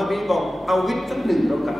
นบีบอกเอาวิทย์สักหนึ่งแล้วกัน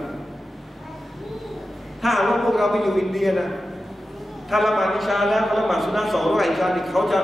ถ้าว่าพวกเราไปอยู่อินเดียนะถ้าละหมาดอิชาแล้วละหมาดสุนนะสองร้อยอิชานี่เขาจะ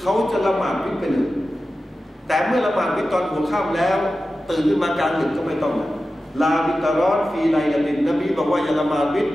เขาจะละหมาดวิทย์ไปเลยแต่เมื่อละหมาดวิทย์ตอนหัวค่ำแล้ว ตื่นขึ้นมากลางดึกก็ไม่ต้องละลาบิตารอนฟีไลละตินนบีบอกว่าอย่าละหมาดวิทย์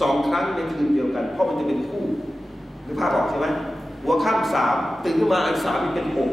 สองครั้งในคืนเดียวกัน เพราะมันจะเป็นคู่หรือภาพออกใช่ไหมหัวค่ำสามตื่นขึ้นมาอันสามนี่เป็นหก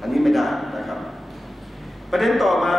อันนี้ไม่ได้ ประเด็นต่อมา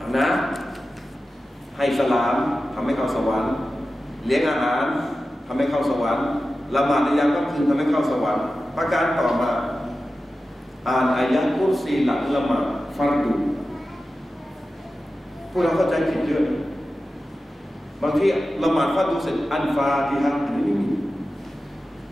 อานะให้สลามทำให้เข้าสวรรค์ เลี้ยงอาหารทำให้เข้าสวรรค์ละหมาดในยามค่ำคืนทำให้เข้าสวรรค์ ประการต่อมา อ่านอายะกุรซีหลังละหมาดฟัรดูพวกเราเข้าใจผิดเยอะบางทีละหมาดฟัรดูเสร็จอันฟาติฮะอันนี้ไม่มี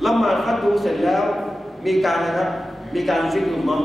ละหมาดฟัรดูเสร็จแล้ว มีการนะครับ มีการซิกรุลมอ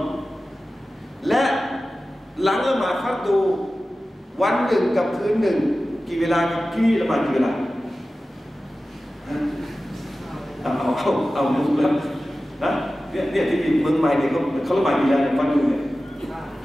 และหลังละหมาดฟัรดูวันหนึ่งกับคืนหนึ่ง กี่เวลาครับที่ละหมาดกี่เวลาเอาเอาเอาเอาดูแล้วนะเนี่ยเนี่ยที่เมืองใหม่เนี่ยเขาเขาละหมาดกี่เวลาฟังดูเนี่ย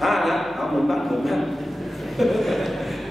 ห้านะเอาเหมือนบ้านผมนะ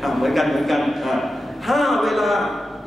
อ่าเหมือนกันเหมือนกันอ่าห้าเวลา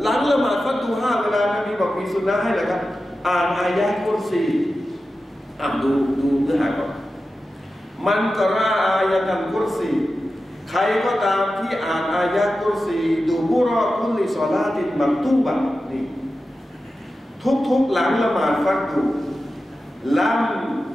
หลังละหมาดฟัดดูห้าเวลานบีบอกมีสุนนะให้แหละครับ อ่านอายะกุรซีอ่านดูดูเนื้อหาก่อน มันกราอายะกันกุรซีใครก็ตามที่อ่านอายะกุรซีดูบุรอคุลิซอลาติมักตูบันนี่ทุกๆหลังละหมาดฟัดดูลัม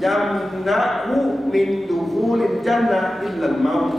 ยัมนะฮูมินดูฮูลินจันนะอิลลัลเมาต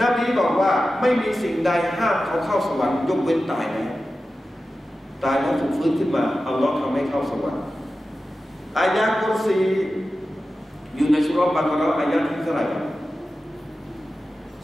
นบีบอกว่าไม่มีสิ่งใดห้ามเขาเข้าสวรรค์ยกเว้นตายแล้วตายแล้วถูกฟื้นขึ้นมาอัลลอฮ์ทำให้เข้าสวรรค์อายะกุรซี อยู่ในสุรบะกะเราะอายะที่เท่าไหร่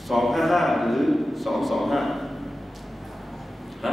สองห้าห้าหรือสองสองห้าฮะ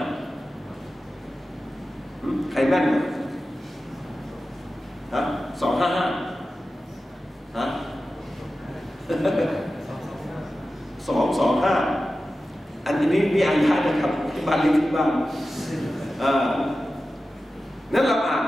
ใครแม่นฮะสองห้าห้าฮะสองสองห้าอันนี้มีอายะนะครับที่บ้านเล็กที่บ้านเราอ่าน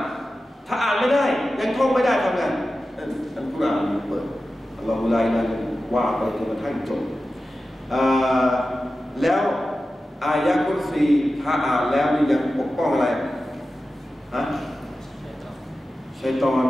ถ้าอ่านไม่ได้ ยังท่องไม่ได้ทำไงนั่นอันกุรอานเปิดอัลลอฮฺไลนั้นว่าไปจนกระทั่งจบ อ่าแล้วอายะกุรซีถ้าอ่านแล้วนี่ยังปกป้องอะไรฮะชัยตอน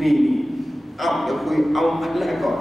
นี่นี่เอ้าเดี๋ยวคุยเอาอันแรกก่อน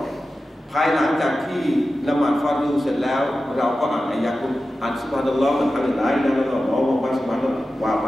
ภายหลังจากที่ละหมาดฟารูเสร็จแล้ว เราก็ อ่านอายะกุรอ่านสุบฮานัลลอฮ์มันทำอย่างไรนะแล้วก็บอกว่าสุบฮานัลลอฮ์ว่าไป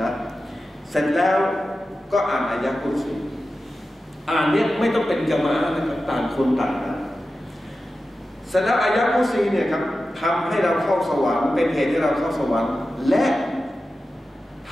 นะเสร็จแล้วก็อ่านอายะกุรซีอ่านเนี้ยไม่ต้องเป็นจามะนะครับต่างคนต่างอ่านเสร็จแล้วอายะกุซีเนี่ยครับทำให้เราเข้าสวรรค์เป็นเหตุให้เราเข้าสวรรค์และ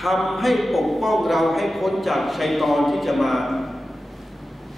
ทำให้ปกป้องเราให้พ้นจากชัยตอนที่จะมา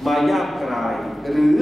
มายากกลาย หรือ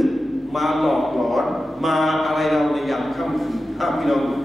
มาหลอกหลอนมาอะไรเราในยามค่ำคืน ถ้าพี่น้องดู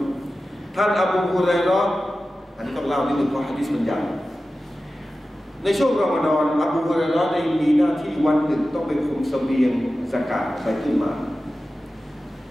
ท่านอบูฮุไรเราะห์อันนี้ต้องเล่านิดหนึ่งเพราะฮะดิษมันยาวในช่วงรอมฎอนอบูฮุไรเราะห์ได้มีหน้าที่วันหนึ่งต้องไปคุมเสบียงสกาดไปขึ้นมา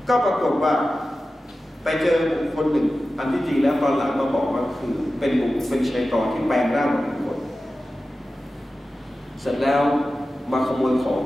ก็ปรากฏว่าไปเจอบุคคลหนึ่ง อันที่จริงแล้วตอนหลังมาบอกว่าคือ เป็นบุคเป็นชัยตอนที่แปลงร่างเป็นคน เสร็จแล้วมาขโมยของ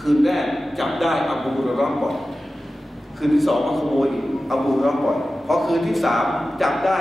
คืนแรกจับได้อบูฮุรเราะห์ปล่อยคืนที่สองมาขโมยอีก อบูรเราะห์ปล่อยพอคืนที่สามจับได้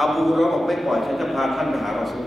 อบูรเราะห์บอกไม่ปล่อยฉันจะพาท่านไปหาเราซูล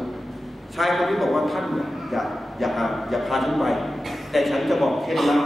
ชายคนนี้บอกว่าท่านอย่าอย่าหาอย่าพาฉันไป แต่ฉันจะบอกเคล็ดลับ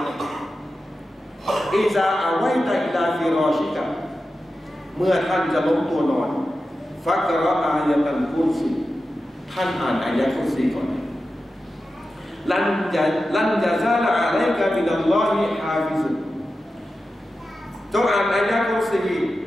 อิซาอาไวตาอิลาฟิรอชิกะเมื่อท่านจะล้มตัวนอน ฟักรออายะตันกุรซีท่านอ่านอายะกุรซีก่อนลันจะลันจะซาลาอะลัยกะมินัลลอฮิฮาฟิซุ จงอ่านอายะกุรซี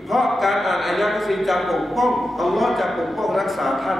เพราะการอ่านอายะกุรซีจะปกป้องอัลลอฮ์จะปกป้องรักษาท่าน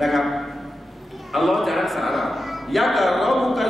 นะครับอัลลอฮ์จะรักษาเรายักรอบุกะ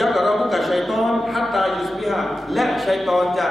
ยักรอบุกะชัยตอนฮัตตายุสบิฮาและชัยตอนจะ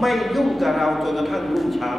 ไม่ยุ่งกับเราจนกระทั่งรุ่งเช้า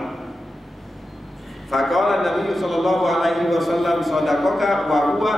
ฝากอลนบีสุลต่านละฮ์อะลัยฮิวะสัลลัมซอดะกะกะวะฮุวะ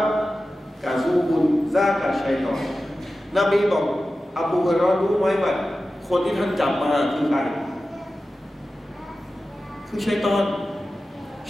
กะซูบุนซากะชัยตอนนบีบอกอบูฮุรอรู้ไหมว่า คนที่ท่านจับมาคือใครคือชัยตอน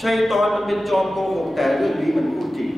ชัยตอนมันเป็นจอมโกหกแต่เรื่องนี้มันพูดจริง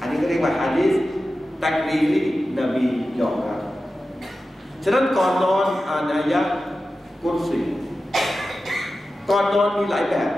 อันนี้ก็เรียกว่าฮะดีษตักรีรีนบียอมรับฉะนั้นก่อนนอนอ่านอายะกุรสีก่อนนอนมีหลายแบบ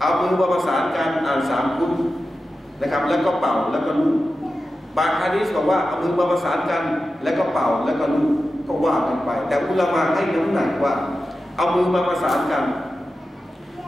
เอามือมาประสานกันอ่านสามกุลนะครับ แล้วก็เป่าแล้วก็ลูบบางฮะดีษบอกว่าเอามือมาประสานกัน แล้วก็เป่าแล้วก็ลูบ ก็ว่ากันไป แต่อุลามาให้น้ำหนักว่า เอามือมาประสานกัน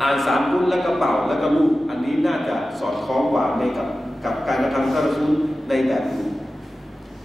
อ่านสามกุลแล้วก็เป่าแล้วก็ลูบอันนี้น่าจะสอดคล้องกว่าในกับกับการกระทำท่านรซูลในแบบนี้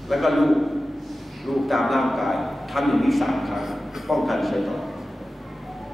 แล้วก็ลูบลูบตามร่างกายทำอย่างนี้สามครั้งป้องกันชัยตอน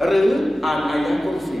หรืออ่านอายะกุรสี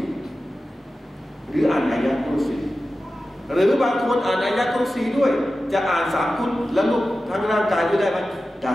หรืออ่านอายะกุรสีหรือบางคนอ่านอายะกุรสีด้วย จะอ่านสามกุลแล้วลูบทั้งร่างกายด้วยได้ไหมได้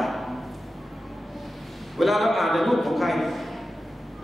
เวลาเราอ่านในรูปของใคร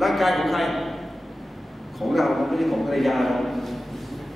ร่างกายของใคร ของเราไม่ใช่ของภรรยาเรา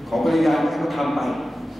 ของภรรยาให้เขาทำไป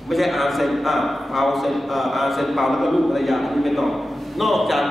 ไม่ใช่อ่านเสร็จอ่านเปล่าเสร็จอ่านเสร็จเปล่าแล้วก็ลูกภรรยาอันนี้ไม่ต้องนอกจาก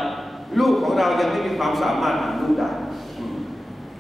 ลูกของเรายังไม่มีความสามารถอ่านลูกได้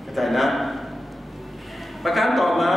เข้าใจนะ ประการต่อมา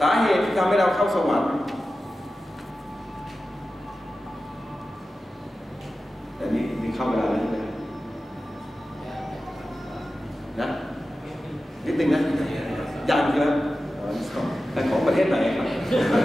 สาเหตุที่ทำให้เราเข้าสวรรค์แต่นี่นี่เข้าเวลาแล้ว ครับ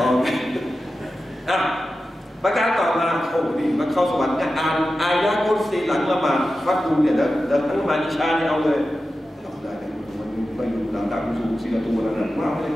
ต่ออะประการต่อมาโอ้ดีมาเข้าสวรรค์เนี่ยอ่านอายะกุรซีหลังละหมาดฟัดดูเนี่ยเดี๋ยวเดี๋ยวทั้งละมาอิชาเนี่ยเอาเลยเราได้เลยมันไปอยู่หลังจากอุซูซีละตัวแล้วนะว่าเลย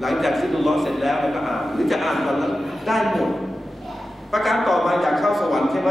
หลังจากสิ้นล้อฮ์เสร็จแล้วก็อ่านหรือจะอ่านตอนนั้นได้หมดประการต่อมาอยากเข้าสวรรค์ใช่ไหม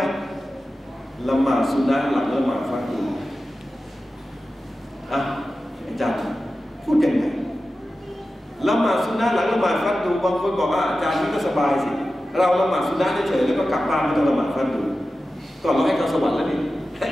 ละหมาดสุนนะหลังละหมาดฟัดดูอะอาจารย์พูดยังไง ละหมาดสุนนะหลังละหมาดฟัดดูบางคนบอกว่าอาจารย์นี่ก็สบายสิ เราละหมาดสุนนะเฉยๆแล้วก็กลับบ้านไม่ต้องละหมาดฟัดดูก่อนเราให้เข้าสวรรค์แล้วนี่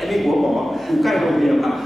อันนี้หัวหมออยู่ใกล้โรงพยาบาล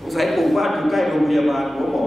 สงสัยปลูกบ้านอยู่ใกล้โรงพยาบาลหัวหมอ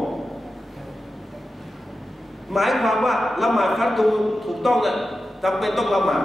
หมายความว่าละหมาดฟัดดูถูกต้องเนี่ยจำเป็นต้องละหมาด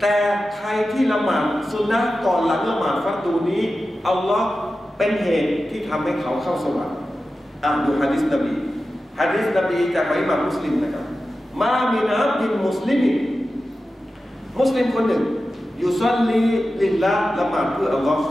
แต่ใครที่ละหมาดสุนนะก่อนหลังละหมาดฟัดดูนี้อัลลอฮ์เป็นเหตุที่ทำให้เขาเข้าสวรรค์อ่านดูฮะดิษนบี ฮะดิษนบีจากอิหม่ามมุสลิมนะครับมามินาบินมุสลิมมุสลิมคนหนึ่งยูซัลลีลิลละละหมาดเพื่ออัลลอฮ์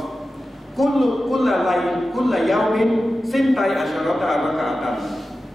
กุลกุลละไลกุลละยามินสิ้นไตอัชรตารากาตัน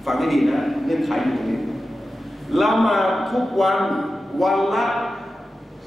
ฟังให้ดีนะเงื่อนไขอยู่ตรงนี้ละหมาดทุกวันวันละ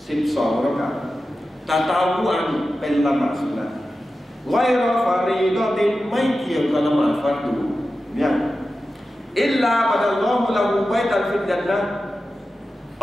สิบสองรากาตาตาวุอันเป็นละหมาดสุนนะไวรอฟารีดอดินไม่เกี่ยวกับละหมาดฟัดดูเนี่ย อิลลาบัลลอฮุลาหูไบตันฟินจันนะ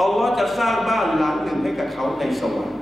อัลลอฮ์จะสร้างบ้านหลังหนึ่งให้กับเขาในสวรรค์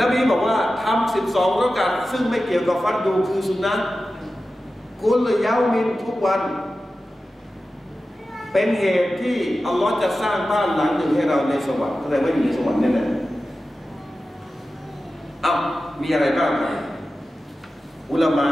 นบีบอกว่าทำสิบสองรากาซึ่งไม่เกี่ยวกับฟัดดูคือสุนนะกุลยาวมินทุกวัน เป็นเหตุที่อัลลอฮ์จะสร้างบ้านหลังหนึ่งให้เราในสวรรค์แสดงว่าอยู่ในสวรรค์แน่ๆเอามีอะไรบ้างอุลามา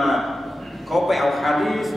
เขาไปเอาฮะดีษ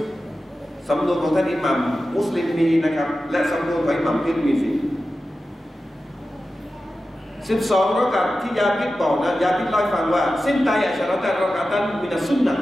สำนวนของท่านอิหมัมมุสลิมมีนะครับ และสำนวนของอิหมัมพิรมีสิสิบสองรกัดที่ยาพิษบอกนะยาพิษเล่าให้ฟังว่าสิ้นตายอัชรตันรกัดตันมินาสุนนะ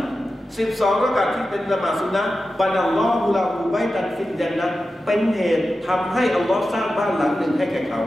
สิบสองรกัดที่เป็นละหมาดสุนนะบันอัลลอฮุลาหูไบตันฟินจันนะเป็นเหตุทำให้อัลลอฮ์สร้างบ้านหลังหนึ่งให้แก่เขา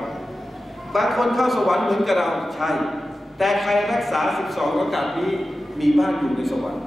บางคนเข้าสวรรค์เหมือนกับเราใช่ แต่ใครรักษา12รกัดนี้มีบ้านอยู่ในสวรรค์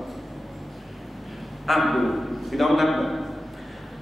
อ่านดูพี่น้องนับดู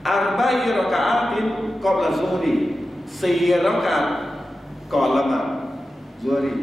อัลบายรกาอาตินกอบละซูรีสี่รกัดก่อนละหมาดซูรี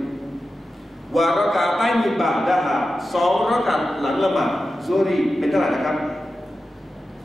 วารกาใต้มีบาดาหาสองรกัดหลังละหมาดซูรีเป็นเท่าไหร่นะครับ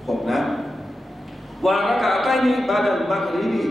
หกนะวารกาใต้มีบาดัลมักริบี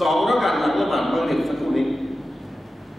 สองรกัดหลังละหมาดมักริบสักครู่นี้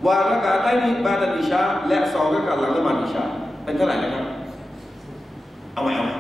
วารากาใต้นี้บาดันอิชาและสองรากาหลังละหมาดอิชาเป็นเท่าไหร่นะครับเอาไหมเอาไหม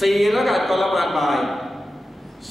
สี่รากาก่อนละหมาดบ่าย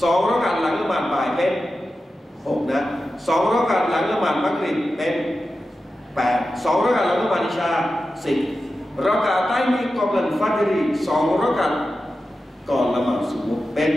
สองรากาหลังละหมาดบ่ายเป็นหกนะสองรากาหลังละหมาดมักริบเป็นแปดสองรากาหลังละหมาดอิชาสิบรากาใต้นี้กอบลันฟัจรีสองรากาก่อนละหมาดสุบุเป็น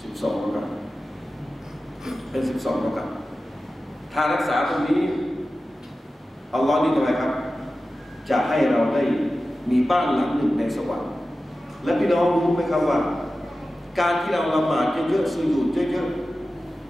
สิบสองรากาเป็นสิบสองรากาถ้ารักษาตรงนี้อัลลอฮ์นี่ทำไมครับ จะให้เราได้มีบ้านหลังหนึ่งในสวรรค์และพี่น้องรู้ไหมครับว่า การที่เราละหมาดเยอะๆสุญูดเยอะ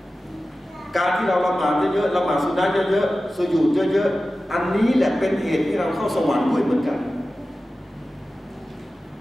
ๆการที่เราละหมาดเยอะๆละหมาดสุนนะเยอะๆสุญูดเยอะๆอันนี้แหละเป็นเหตุที่เราเข้าสวรรค์ด้วยเหมือนกัน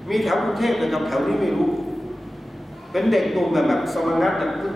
มีแถวกรุงเทพนะครับแถวนี้ไม่รู้ เป็นเด็กหนุ่มแบบแบบสมังัดแบบเพิ่ง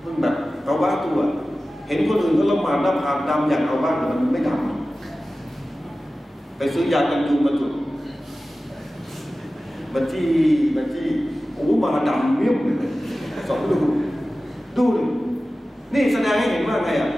เพิ่งแบบเอาว่าตัว เห็นคนอื่นเขาละหมาดหน้าผากดำอย่างเอาว่ามันไม่ดำไปซื้อยากันยุงมาจุดบัญชีบัญชี โอ้มาดำเมี่ยมเลยสองดูดูนี่แสดงให้เห็นว่าไงอะ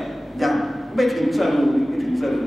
ยังไม่ถึงเซรูไม่ถึงเซรู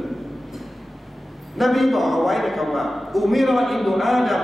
นบีบอกเอาไว้นะครับว่าอุมิรออินโดอาดัม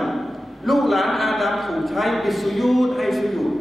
ลูกหลานอาดัมถูกใช้ปิสุยูดให้สุยูด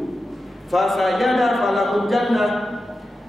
ฟาซายาดาฟาลาคุนจันนะ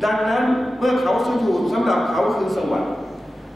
ดังนั้นเมื่อเขาสุยูดสำหรับเขาคือสวรรค์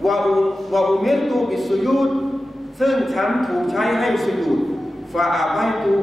วาอุวาอุมิรตูปิสุยูดซึ่งฉันถูกใช้ให้สุยูดฟาอาไบตู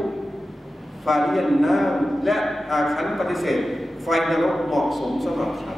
ฟาเรียนน้ำและหากฉันปฏิเสธ ไฟนรกเหมาะสมสำหรับฉัน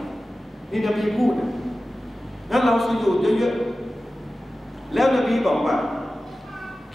นี่นบีพูดนะงั้นเราสุดเยอะๆแล้วนบีบอกว่า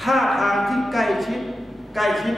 ท่าทางที่ใกล้ชิด ใกล้ชิด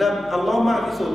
นะอัลลอฮ์มากที่สุด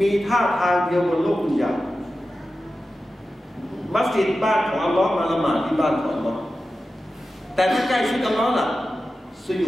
มีท่าทางเดียวบนโลกดุนยามัสยิดบ้านของอัลลอฮ์มาละหมาดที่บ้านของอัลลอฮ์แต่ถ้าใกล้ชิดอัลลอฮ์ล่ะสุด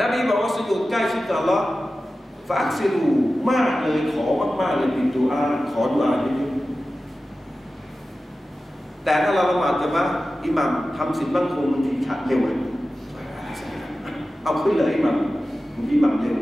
นบีบอกว่าสุญูดใกล้ชิดกับลลอฮ์ฟักซิรูมากเลยขอมากๆเลยบินดูอาขอดูอาเยอะๆแต่ถ้าเราละหมาดจะมาอิหมัมทำสินมั่งคงบางทีชัดเร็วเลยเอาขึ้นเลยอิหมัมบางทีอิหมัมเร็ว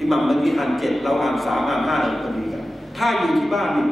อิหมัมบางทีอ่านเจ็ดเราอ่านสามอ่านห้าอ่านพอดีกันถ้าอยู่ที่บ้านนี่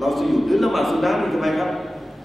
เราสยุดหรือละหมาดสุนัขนี่ทำไมครับ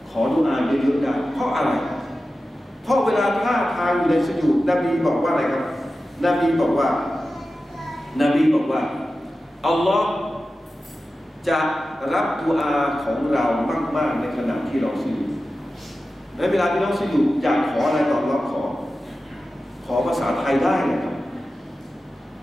ขอดูอาเยอะๆได้เพราะอะไร เพราะเวลาท่าทางอยู่ในสยุดนบีบอกว่าอะไรครับ นบีบอกว่า นบีบอกว่าอัลลอฮ์จะรับดูอาของเรามากๆในขณะที่เราสุญูดในเวลาที่เราสุญูดอยากขออะไรต่อเราขอ ขอภาษาไทยได้นะครับ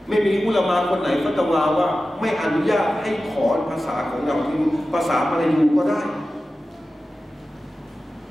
ไม่มีอุลามาคนไหนฟัตวาว่าไม่อนุญาตให้ขอภาษาของเราที่ภาษามาลายูก็ได้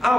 เอ้า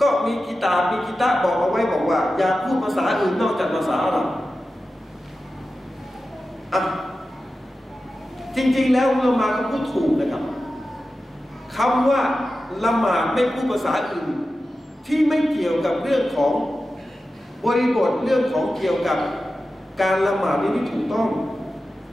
ก็มีกีตาร์มีกีตาร์บอกเอาไว้บอกว่า อย่าพูดภาษาอื่นนอกจากภาษาอาหรับอะจริงๆ แล้วอุลามาก็พูดถูกนะครับคำว่าละหมาดไม่พูดภาษาอื่น ที่ไม่เกี่ยวกับเรื่องของบริบทเรื่องของเกี่ยวกับการละหมาดนี่ที่ถูกต้อง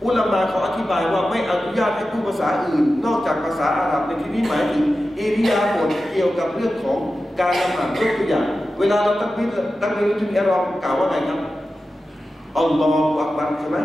อุลามาเขาอธิบายว่าไม่อนุญาตให้พูดภาษาอื่น นอกจากภาษาอาหรับในที่นี้หมายถึงเอริยาบทเกี่ยวกับเรื่องของ การละหมาดยกตัวอย่าง เวลาเราตั้งมิตรตั้งมิตรถึงอารอมกล่าวว่าไงครับอัลลอฮฺอักบัรใช่ไหม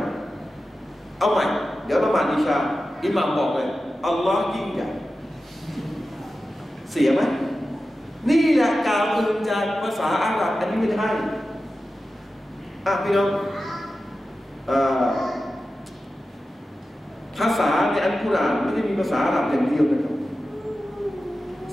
เอาใหม่ เดี๋ยวละหมาดอิชาอิหมัมบอกเลยอัลลอฮ์ยิ่งใหญ่เสียไหมนี่แหละกล่าวอื่นจากภาษาอาหรับอันนี้ไม่ได้อะพี่น้องภาษาในอัลกุรอานไม่ได้มีภาษาอาหรับอย่างเดียวนะครับ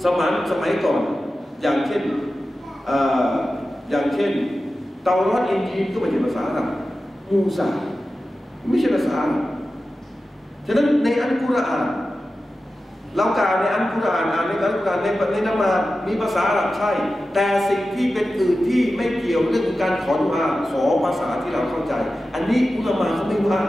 สมัยสมัยก่อน อย่างเช่นอย่างเช่น เตารอดอินจีนก็ไม่ใช่ภาษาอาหรับมูซาไม่ใช่ภาษาฉะนั้นในอัลกุรอานเรากล่าวในอัลกุรอานอ่านในอัลกุรอานในในนมามีภาษาอาหรับใช่ แต่สิ่งที่เป็นอื่นที่ไม่เกี่ยวเรื่องการขอดุอาขอภาษาที่เราเข้าใจ อันนี้อุลามาเขาไม่ว่า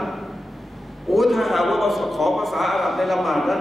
โอ้ถ้าหากว่าขอภาษาอาหรับในละหมาดนะ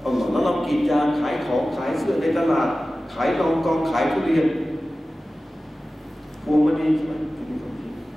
เอาหรอแล้วเรากีดยางขายของขายเสื้อในตลาด ขายรองกองขายทุเรียนพวงมณีใช่ไหม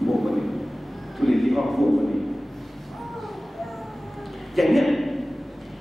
พวงมณีทุเรียนที่ห้องพวงมณีอย่างเนี้ย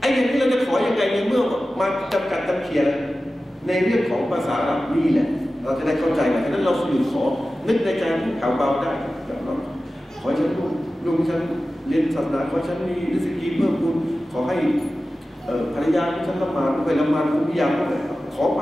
ไอ้อย่างนี้เราจะขอยังไงในเมื่อมาจำกัดจำเขียนในเรื่องของภาษาอับนี่แหละ เราจะได้เข้าใจนฉะนั้นเราสู่ขอ นึกในใจพูดข่าวเบาได้แบบเราขอฉันลูกลุงฉันเรียนศาสนาขอฉันมีริสกีเพิ่มพูนขอให้ภรรยาฉันละหมาดไปละหมาดคุณพิยาก็ขอไป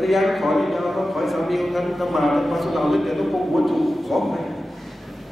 ภรรยาขอที่เราขอสามีของฉันละมาดมาสุดเราเรื่องแต่ต้องพกหัวจุขอไป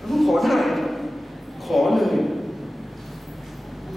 ลูกขอได้ขอเลย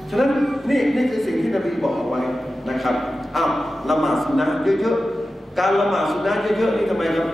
ฉะนั้นนี่นี่คือสิ่งที่นบีบอกเอาไว้นะครับอ้าวละหมาดสุนนะเยอะๆ การละหมาดสุนนะเยอะๆนี่ทำไมครับ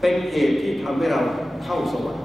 เป็นเหตุที่ทำให้เราเข้าสวรรค์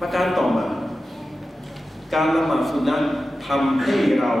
ประการต่อมา การละหมาดสุนนะทำให้เรา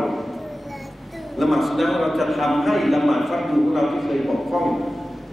ละหมาดสุนนะเราจะทำให้ละหมาดฟัดดูของเราที่เคยบกพร่อง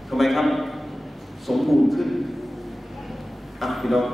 ทำไมครับ สมบูรณ์ขึ้นอะพี่น้อง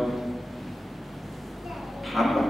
ถามว่า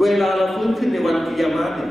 เวลาเราฟื้นขึ้นในวันกิยามะเนี่ย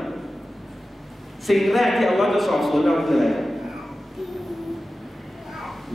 สิ่งแรกที่อัลลอฮ์จะสอบสวนเราคืออะไร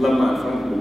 ละหมาดฟังดู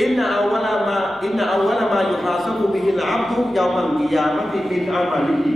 อินนาอาวลามาอินนาอาวลามายุฮาซบุบิฮิลอับดุยามัลกิยามะติมินอามาลิฮิ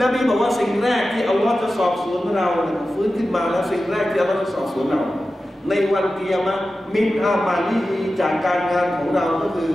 นบีบอกว่าสิ่งแรกที่อัลลอฮ์จะสอบสวนเราฟื้นขึ้นมาแล้วสิ่งแรกที่อัลลอฮ์จะสอบสวนเรา ในวันเกิยามะมินอามาลิฮิจากการงานของเราก็คือ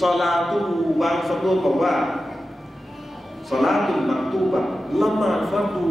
ซอลาตูบางสำนวนบอกว่าซอลาตุมักตูบะละมาดฟัรดู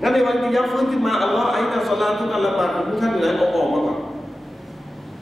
งั้นในวันกิยามฟื้นขึ้นมาอัลลอฮ์ไอ้นาซอลาตุกันละมาดของทุกท่านอยู่ไหนเอาออกมาก่อน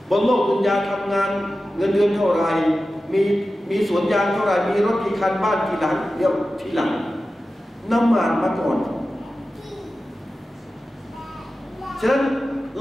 บนโลกดุนยาทำงานเงินเดือนเท่าไหรมี มีสวนยางเท่าไหรมีรถกี่คันบ้านกี่หลังเดี๋ยวทีหลังน้ำมาดมาก่อนฉะนั้น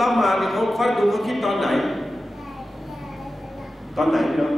ละหมาดเนี่ยเขาฟัดดูเขาคิดตอนไหน ตอนไหนพี่น้อง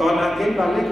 ตอนอาเกนบาเล็ก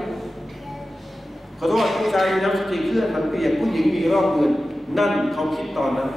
ขอโทษผู้ชายน้ำสติเคลื่อนมันเปียกผู้หญิงมีรอบเดือนนั่นเขาคิดตอนนั้น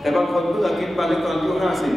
แต่บางคนเพิ่งอาเกนบาเล็กตอนอายุห้าสิบ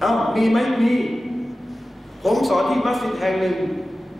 เอ้ามีไหมมี ผมสอนที่มัสยิดแห่งหนึ่ง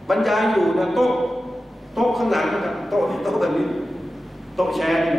บรรยายอยู่นะโต๊ะโต๊ะข้างหลังนะโต๊ะโต๊ะแบบนี้โต๊ะแชร์นี่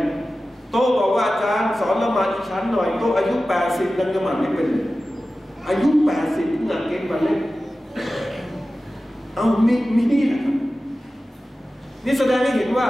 โต๊ะบอกว่าอาจารย์สอนละหมาดอีกชั้นหน่อยโต๊ะอายุแปดสิบยังละหมาดไม่เป็น อายุแปดสิบเพิ่งานเกณฑ์มาเล่นเอามีมีนี่นะครับนี่แสดงให้เห็นว่า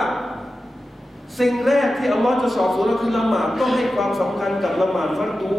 สิ่งแรกที่อัลลอฮ์จะสอบสวนเราคือละหมาดต้องให้ความสำคัญกับละหมาดฟัรดู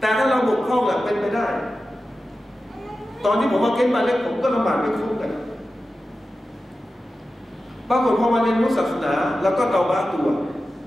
แต่ถ้าเราบกพร่องแหละเป็นไปได้ ตอนที่ผมมาเกณฑ์มาเล็กผมก็ละหมาดไม่คุ้มกันปรากฏพอมาเรียนรู้ศาสนา แล้วก็เตาบ้าตัว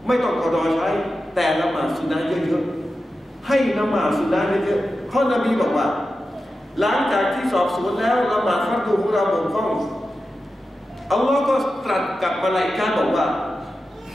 ไม่ต้องกอดอใช้ แต่ละหมาดสุนัขเยอะๆให้ละหมาดสุนัขเยอะๆเพราะนบีบอกว่า หลังจากที่สอบสวนแล้วละหมาดฟัดดูของเราบกพร่องอัลลอฮ์ก็ตรัสกับมาลายกาบอกว่า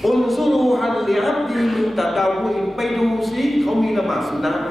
อุนซุรูฮันเลียบดีมินตะดาวุอินไปดูซิเขามีละหมาดสุนัขไหม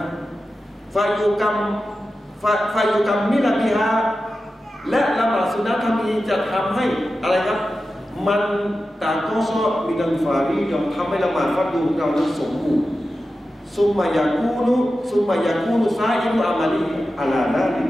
ฟายุกัมฟายุกัมมิลาบิฮาและละหมาดสุนัขมีจะทำให้อะไรครับ มันตาก็ซอมีดันฟารียอมทำให้ละหมาดฟัดดูของเรานั้นสมบูรณ์ซุมมายากูนุซุมมายากูนุซาอิมอามาลีอาลานาลิ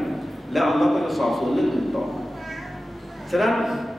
แล้วอัลลอฮ์ก็จะสอบสวนเรื่องอื่นต่อ ฉะนั้น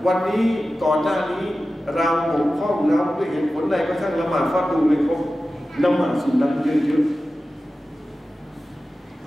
วันนี้ก่อนหน้านี้เราบกพร่องเราด้วยเหตุผลใดก็ช่างละหมาดฟัดดูไม่ครบละหมาดสุนัขเยอะๆ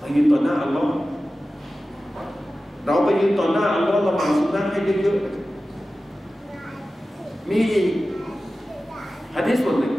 ไปยืนต่อหน้าอัลลอฮ์เราไปยืนต่อหน้าอัลลอฮ์ละหมาดสุนัขให้เยอะๆมีอีกฮะดิษบทหนึ่ง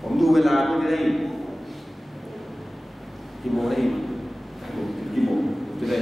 ผมดูเวลาเพื่อจะได้กี่โมงได้กี่โมงจะได้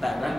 แปดนะ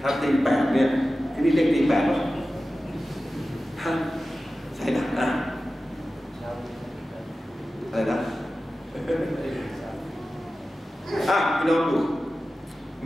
ถ้าตีแปดเนี่ย ที่นี่เรียกตีแปดป่ะฮะใช่นะอะอะไรนะ อะพี่น้องดู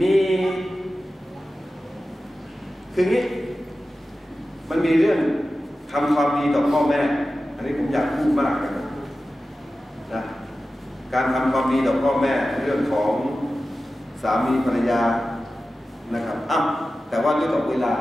มี คืองี้ มันมีเรื่องทำความดีต่อพ่อแม่ อันนี้ผมอยากพูดมากเลยนะ การทำความดีต่อพ่อแม่ เรื่องของสามีภรรยา นะครับอะแต่ว่าเรื่องของเวลา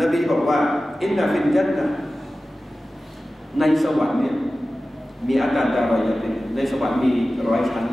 นบีบ อินนาฟินจันนะในสวรรค์เนี่ยมีอาการดารายติในสวรรค์มีร้อยชั้น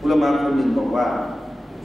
อุลมาคนหนึ่งบอกว่า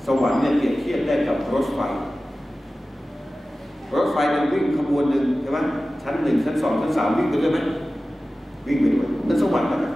สวรรค์เนี่ยเปรียบเทียบได้กับรถไฟ รถไฟมันวิ่งขบวนหนึ่งใช่ไหมชั้นหนึ่งชั้นสองชั้นสามวิ่งไปด้วยไหมวิ่งไปด้วยนั่นสวรรค์นะครับ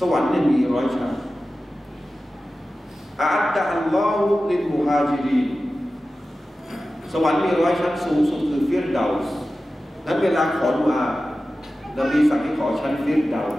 สวรรค์เนี่ยมีร้อยชั้นอาดะอัลลอฮุลิมุฮาจิรี สวรรค์มีร้อยชั้นสูงสุดคือเฟียร์ดาวส์นั้นเวลาขอดุอานบีสั่งให้ขอชั้นเฟียร์ดาวส์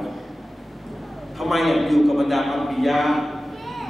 ทำไมอะอยู่กับบรรดาอัมบียา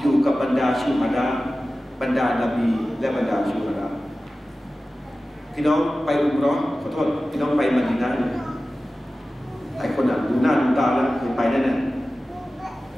อยู่กับบรรดาชูฮาดาบรรดานบีและบรรดาชูฮาดาพี่น้องไปอุมร้อนขอโทษพี่น้องไปมาดีนาหลายคนอะดูหน้าดูตาแล้วเคยไปแน่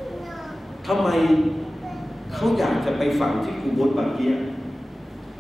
ๆทำไมเขาอยากจะไปฝังที่กูบนบาเกีย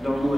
น้องรู้ไหม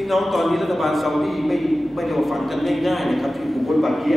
พี่น้องตอนนี้รัฐบาลซาอุดีไม่ไม่ได้มาฝังกันง่ายๆนะครับ ที่กูโบนบาเกีย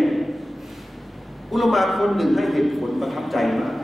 อุลมาคนหนึ่งให้เหตุผลประทับใจมาก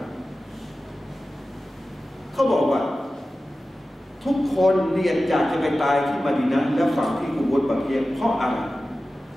เขาบอกว่า ทุกคนเรียนอยากจะไปตายที่มาดีนะและฝังที่กูโบนบาเกียเพราะอะไร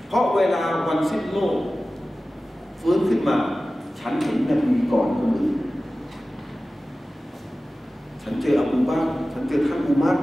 เพราะเวลาวันสิ้นโลกฟื้นขึ้นมา ฉันเห็นนบีก่อนคนอื่นฉันเจออบูบักฉันเจอท่านอุมัร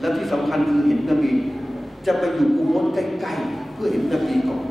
และที่สำคัญคือเห็นนบีจะไปอยู่อุโมดใกล้ๆเพื่อเห็นนบีก่อน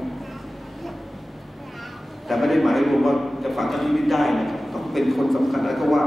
แต่ไม่ได้หมายรวมว่าจะฝังกันที่ไม่ได้นะครับต้องเป็นคนสำคัญแล้วก็ว่า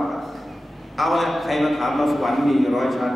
เอาละใครมาถามเราสวรรค์มีร้อยชั้น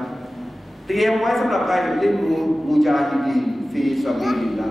เตรียมไว้สำหรับการเล่นมูมูจาฮิดีฟีซาบีลิลละ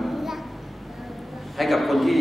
ให้กับคนที่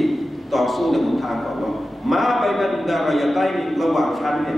ต่อสู้ในหนทางของเรามาไปนันดารายาใต้ระหว่างชั้นเนี่ย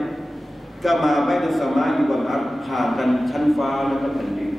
ก็มาไปในสมาอยู่บนอัพห่างกันชั้นฟ้าแล้วก็แผ่นดิน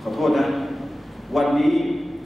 ขอโทษนะ วันนี้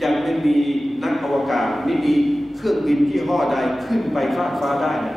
ยังไม่มีนักอวกาศไม่มีเครื่องบินที่ห่อใดขึ้นไปฟากฟ้าได้นะ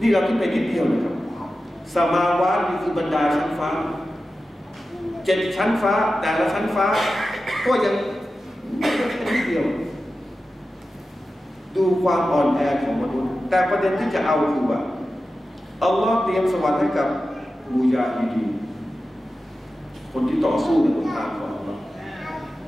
นี่เราคิดไปนิดเดียวนะครับ สมาวานี่คือบรรดาชั้นฟ้าเจ็ดชั้นฟ้า แต่ละชั้นฟ้า ก็ยังนิดเดียว ดูความอ่อนแอของมนุษย์ แต่ประเด็นที่จะเอาคือว่า อัลลอฮ์เตรียมสวรรค์ให้กับบูยาฮีดีนคนที่ต่อสู้ในหนทางของอัลลอฮ์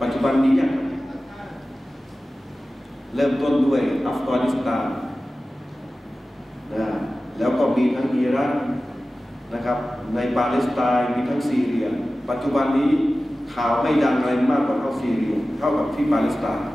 ปัจจุบันนี้เนี่ยเริ่มต้นด้วยอัฟกานิสถานนะแล้วก็มีทั้งอิรักนะครับ ในปาเลสไตน์มีทั้งซีเรีย ปัจจุบันนี้ข่าวไม่ดังอะไรมากกว่าเท่าซีเรียเท่ากับที่ปาเลสไตน์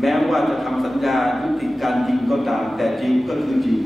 แม้ว่าจะทำสัญญายุติการยิงก็ตามแต่จริงก็คือจริง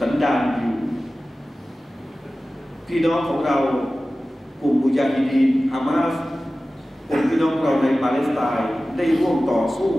สัญญาณอยู่พี่น้องของเรากลุ่มมุญาฮิดีนฮามาสกลุ่มพี่น้องเราในปาเลสไตน์ได้ร่วมต่อสู้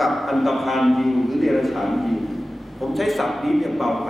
กับอันตพานยิวหรือเดรัจฉานยิวผมใช้ศัพท์นี้เนี่ยเบาไป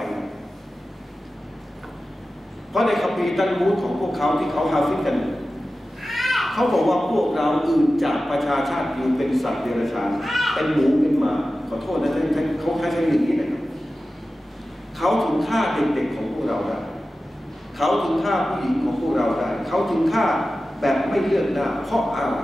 เพราะในคัมภีร์ตันมูดของพวกเขาที่เขาฮาฟิกกัน เขาบอกว่าพวกเราอื่นจากประชาชาติยิวเป็นสัตว์เดรัจฉาน เป็นหมูเป็นหมา ขอโทษนะเขาใช้ใช้อย่างนี้นะครับ เขาถึงฆ่าเด็กๆของพวกเราได้เขาถึงฆ่าผู้หญิงของพวกเราได้ เขาถึงฆ่าแบบไม่เลือกหน้าเพราะอะไร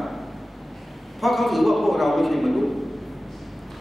เพราะเขาถือว่าพวกเราไม่ใช่มนุษย์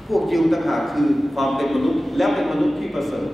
พวกยิวต่างหากคือความเป็นมนุษย์ และเป็นมนุษย์ที่ประเสริฐ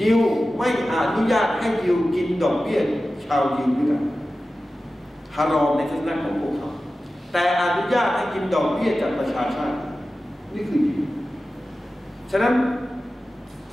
ยิวไม่อนุญาตให้ยิวกินดอกเบี้ยชาวยิวด้วยกันฮารอมในทัศนะของพวกเขา แต่อนุญาตให้กินดอกเบี้ยจากประชาชาติ นี่คือยิวฉะนั้น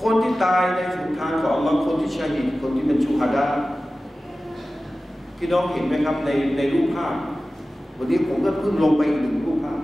คนที่ตายในสุนทางของเราคนที่ชาฮิดคนที่เป็นชูฮาดาพี่น้องเห็นไหมครับในในรูปภาพ วันนี้ผมก็เพิ่งลงไปอีกหนึ่งรูปภาพ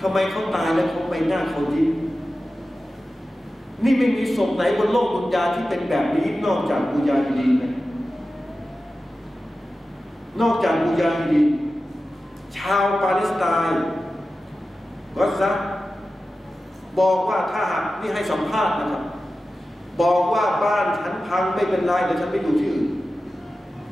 ทำไมเขาตายแล้วเขาไปหน้าเขายิ้มนี่ไม่มีศพไหนบนโลกบุญญาที่เป็นแบบนี้นอกจากบุญญาฮิดีนะนอกจากบุญญาฮิดี ชาวปาเลสไตน์กัซะ บอกว่าถ้าหากนี่ให้สัมภาษณ์นะครับ บอกว่าบ้านฉันพังไม่เป็นไรเดี๋ยวฉันไปอยู่ที่อื่น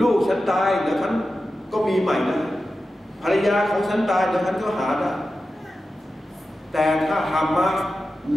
ลูกฉันตายเดี๋ยวฉันก็มีใหม่นะภรรยาของฉันตายเดี๋ยวฉันก็หาได้แต่ถ้าฮามาส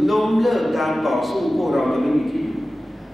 ล้มเลิกการต่อสู้พวกเราจะไม่มีที่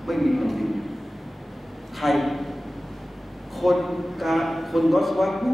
ไม่มีแผ่นดินใคร คนกาคนกอสวาพู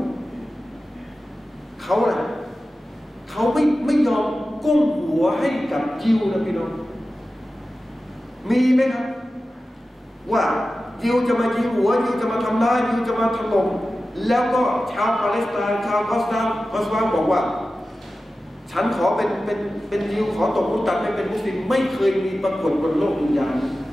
เขาแหละเขาไม่ไม่ยอมก้มหัวให้กับยิวนะพี่น้อง มีไหมครับ ว่า ยิวจะมายิงหัวยิวจะมาทำร้ายยิวจะมาถล่มแล้วก็ชาวปาเลสไตน์ชาวกอสตามกอสวาบอกว่า ฉันขอเป็นเป็นเป็นยิวขอตกมุตัดไม่เป็นมุสลิมไม่เคยมีปรากฏบนโลกดุนยา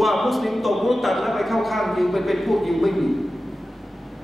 ว่ามุสลิมตกมุตัดแล้วไปเข้าข้างยิวเป็นเป็นพวกยิวไม่มี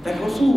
แต่เขาสู้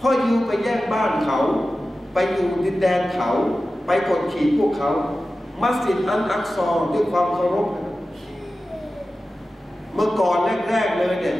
พ่อยิวไปแย่งบ้านเขา ไปอยู่ดินแดนเขา ไปกดขี่พวกเขามัสยิดอันอักซอด้วยความเคารพ เมื่อก่อนแรกๆเลยเนี่ย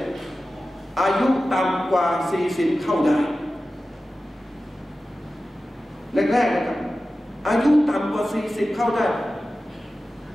อายุต่ำกว่า 40 เข้าได้ แรกๆนะครับอายุต่ำกว่า 40 เข้าได้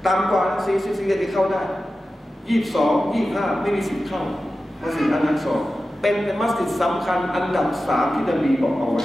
ต่ำกว่า 40 40เข้าได้ 22 25 ไม่มีสิทธิ์เข้ามัสยิดอันอักซองเป็นมัสยิดสำคัญอันดับสามที่นบีบอกเอาไว้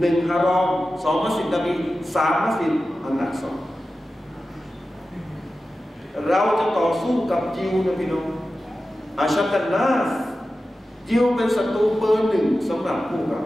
หนึ่งฮารอมสองมัสยิดนบีสามมัสยิดอันอักซอง เราจะต่อสู้กับยิวนะพี่น้องอาชัตันนาสยิวเป็นศัตรูเบอร์หนึ่งสำหรับพวกเรา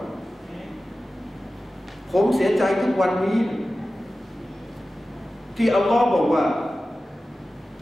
ผมเสียใจทุกวันนี้ ที่อัลลอฮ์บอกว่า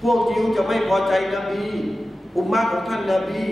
พวกยิวจะไม่พอใจนบี อุมมาของท่านนบี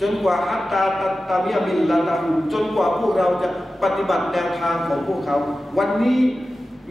จนกว่าฮัตตาตตามิยามิลลาตาหุจนกว่าพวกเราจะปฏิบัติแนวทางของพวกเขา วันนี้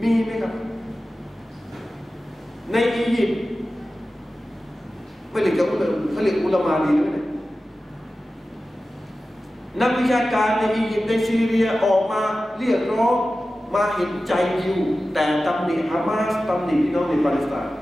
มีไหมครับ ในอียิปต์ ไม่เรียกเขาเลยเขาเรียกอุลามาดีนะเนี่ยนักวิชาการในอียิปต์ในซีเรียออกมาเรียกร้องมาเห็นใจยิวแต่ตำหนิฮามาสตำหนิพี่น้องในปาเลสไตน์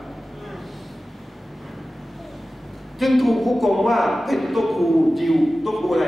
จึงถูกคุกกงว่าเป็นตัวครูยิวตัวครูอะไร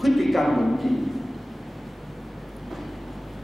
พฤติกรรมเหมือนยิว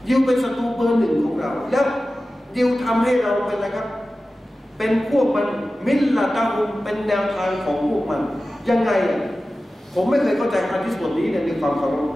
ยิวเป็นศัตรูเบอร์หนึ่งของเรา แล้วยิวทำให้เราเป็นอะไรครับ เป็นพวกมัน มิลลาตาฮุมเป็นแนวทางของพวกมัน ยังไง ผมไม่เคยเข้าใจฮะดิษบทนี้เนี่ยในความเคารพ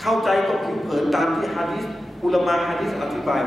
เข้าใจก็ผิวเผินตามที่ฮะดิษอุลามาฮะดิษอธิบาย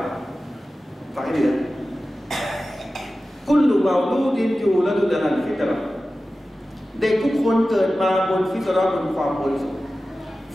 ฟังให้ดีนะกุลลูเมาลูดินอยู่และดูดนันฟิตรเด็กทุกคนเกิดมาบนฟิตรบนความบริสุทธิ์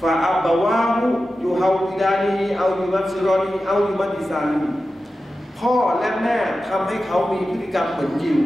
ฟาอับบาวาหูยูฮาวิดานีเอายูมัตซิรอนีเอายูมัติซานี พ่อและแม่ทำให้เขามีพฤติกรรมเหมือนยิว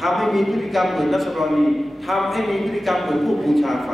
ทำให้มีพฤติกรรมเหมือนนัสรอนีทำให้มีพฤติกรรมเหมือนผู้บูชาไฟ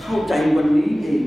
เข้าใจวันนี้เอง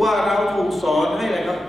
ว่าเราถูกสอนให้อะไรครับ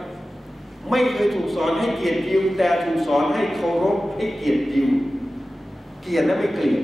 ไม่เคยถูกสอนให้เกียรติยิวแต่ถูกสอนให้เคารพให้เกียรติยิวเกียรติและไม่เกลียด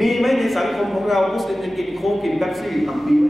มีไหมในสังคมของเรามุสลิมจะกินโค้กกินแป๊บซี่อะมีไหม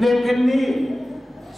หนึ่งเพนนี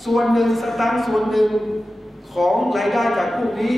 ส่วนหนึ่งสตางค์ส่วนหนึ่งของรายได้จากพวกนี้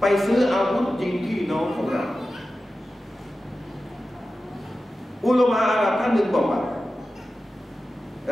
ไปซื้ออาวุธยิงพี่น้องของเรา อุลมาอาหรับท่านหนึ่งบอกว่า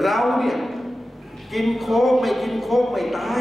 เราเนี่ย กินโค้กไม่กินโค้กไม่ตาย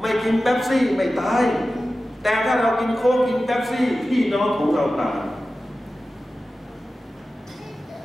ไม่กินแป๊บซี่ไม่ตาย แต่ถ้าเรากินโค้กกินแป๊บซี่พี่น้องของเราตาย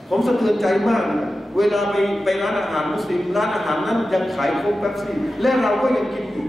ผมสะเทือนใจมากนะ เวลาไปไปร้านอาหารมุสลิมร้านอาหารนั้นยังขายโค้กแป๊บซี่และเราก็ยังกินอยู่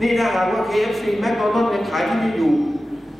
นี่ถ้าหากว่า KFC แมคโดนัลด์ยังขายที่นี่อยู่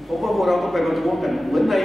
ผมว่าพวกเราต้องไปประท้วงกัน เหมือนใน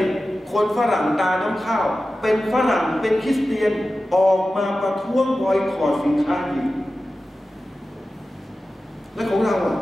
คนฝรั่งตาน้ำข้าว เป็นฝรั่งเป็นคริสเตียนออกมาประท้วงบอยคอรสินค้าอีกและของเราอะ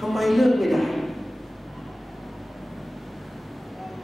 ทำไมเลือกไม่ได้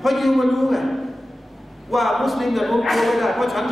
เพราะยิวมันรู้ไงว่ามุสลิมเนี่ยรวมตัวไม่ได้ เพราะฉัน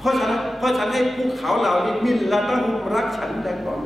เพราะฉันเพราะฉันให้พวกเขาเหล่านี้มิลละตั้งรักฉันแต่ก่อน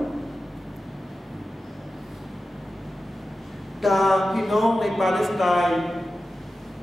ด่าพี่น้องในปาเลสไตน์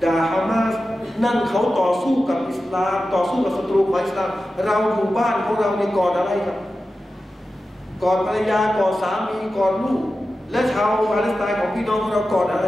ด่าฮามาสนั่นเขาต่อสู้กับอิสลาม ต่อสู้กับศัตรูของอิสลาม เราอยู่บ้านของเราในก่อนอะไรครับ ก่อนภรรยาก่อนสามีก่อนลูก และชาวปาเลสไตน์ของพี่น้องของเราก่อนอะไร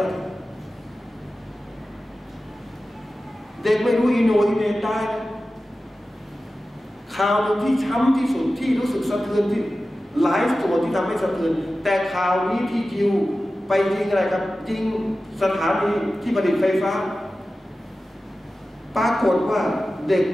เด็กไม่รู้อิโนอิเนตายนะข่าวหนึ่งที่ช้ำที่สุดที่รู้สึกสะเทือนที่หลายส่วนที่ทำให้สะเทือนแต่ข่าวนี้ที่ยิวไปยิงอะไรครับยิงสถานีที่ผลิตไฟฟ้า ปรากฏว่าเด็ก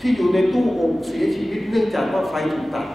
ที่อยู่ในตู้อบเสียชีวิตเนื่องจากว่าไฟถูกตัด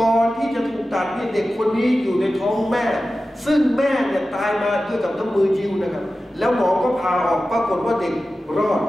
ก่อนที่จะถูกตัดเนี่ยเด็กคนนี้อยู่ในท้องแม่ ซึ่งแม่เนี่ยตายมาด้วยกับน้ำมือยิวนะครับ แล้วหมอก็พาออกปรากฏว่าเด็กรอด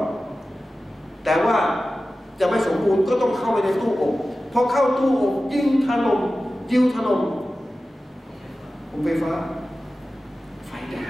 แต่ว่าจะไม่สมบูรณ์ก็ต้องเข้าไปในตู้อบพอเข้าตู้อบยิงถล่มยิวถล่มผมไฟฟ้า ไฟดับ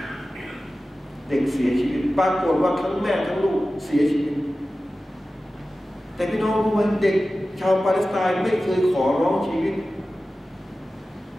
เด็กเสียชีวิตปรากฏว่าทั้งแม่ทั้งลูกเสียชีวิต แต่พี่น้องรู้ไหมเด็กชาวปาเลสไตน์ไม่เคยขอร้องชีวิต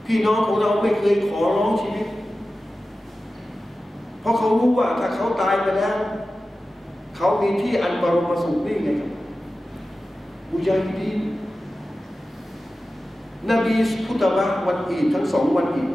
พี่น้องของเราไม่เคยขอร้องชีวิต เพราะเขารู้ว่าถ้าเขาตายไปแล้ว เขามีที่อันบรมสุขนี่ไงครับบุญญาฮิดีนนบีพุทธบะวันอีดทั้งสองวันอีด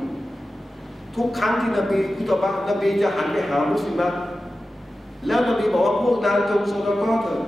ทุกครั้งที่นบีพุทธบะนบีจะหันไปหามุสลิมะแล้วนบีบอกว่าพวกนางจงโซดาก็เถอะ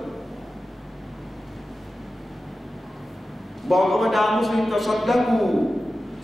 บอกกับบรรดามุสลิมตะสัดดะกู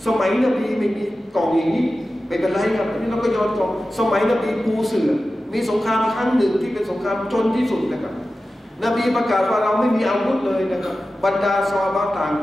สมัยนบีไม่มีกล่องอย่างนี้ ไม่เป็นไรครับนนี้เราก็ย้อนกล่องสมัยนบีปูเสือมีสงครามครั้งหนึ่งที่เป็นสงครามจนที่สุดนะครับ นบีประกาศว่าเราไม่มีอาวุธเลยนะครับ บรรดาซอฮาต่าง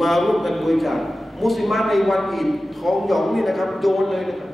มาร่วมกันบริจาคมุสลิมในวันอีดทองหยองนี่นะครับโดนเลยนะครับ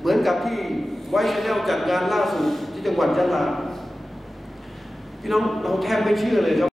เหมือนกับที่ไวชแนลจัดงานล่าสุดที่จังหวัดยะลาพี่น้องเราแทบไม่เชื่อเลยครับ